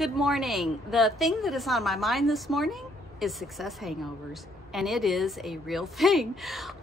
Good morning. The thing that is on my mind this morning is success hangovers, and it is a real thing.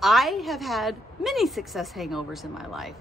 I have had many success hangovers in my life.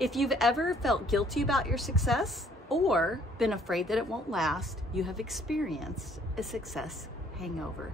If you've ever felt guilty about your success or been afraid that it won't last, you have experienced a success hangover.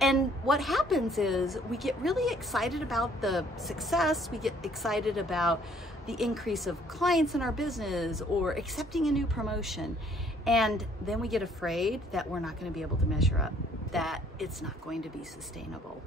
And what happens is we get really excited about the success, we get excited about the increase of clients in our business or accepting a new promotion. And then we get afraid that we're not going to be able to measure up, that it's not going to be sustainable.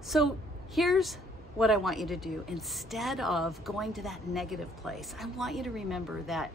So here's what I want you to do. Instead of going to that negative place, I want you to remember that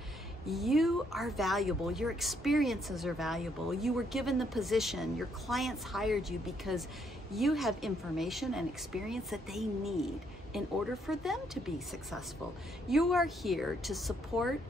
you are valuable. Your experiences are valuable. You were given the position. Your clients hired you because you have information and experience that they need in order for them to be successful. You are here to support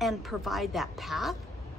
and provide that path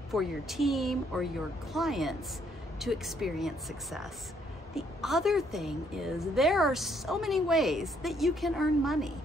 for your team or your clients to experience success. The other thing is there are so many ways that you can earn money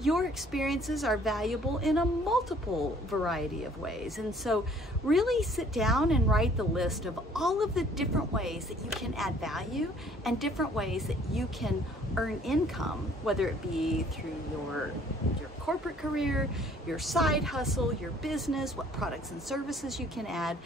your experiences are valuable in a multiple variety of ways. And so really sit down and write the list of all of the different ways that you can add value and different ways that you can earn income, whether it be through your, corporate career, your side hustle, your business, what products and services you can add,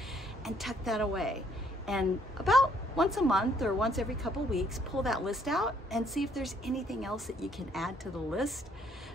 and tuck that away. And about once a month or once every couple weeks, pull that list out and see if there's anything else that you can add to the list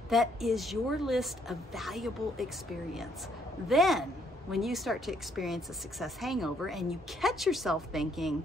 that is your list of valuable experience. Then, when you start to experience a success hangover and you catch yourself thinking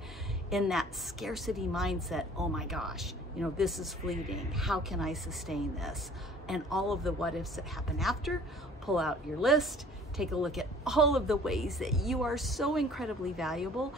in that scarcity mindset, oh my gosh, you know, this is fleeting. How can I sustain this? And all of the what ifs that happen after, pull out your list, take a look at all of the ways that you are so incredibly valuable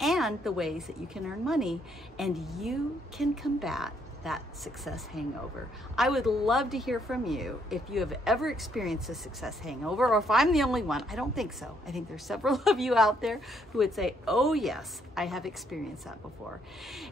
and the ways that you can earn money and you can combat that success hangover. I would love to hear from you if you have ever experienced a success hangover or if I'm the only one. I don't think so. I think there's several of you out there who would say, oh yes, I have experienced that before.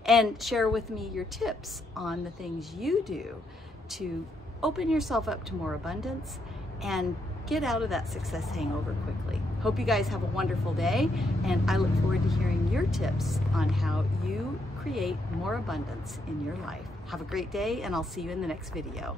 And share with me your tips on the things you do to open yourself up to more abundance and get out of that success hangover quickly. Hope you guys have a wonderful day and I look forward to hearing your tips on how you create more abundance in your life. Have a great day and I'll see you in the next video.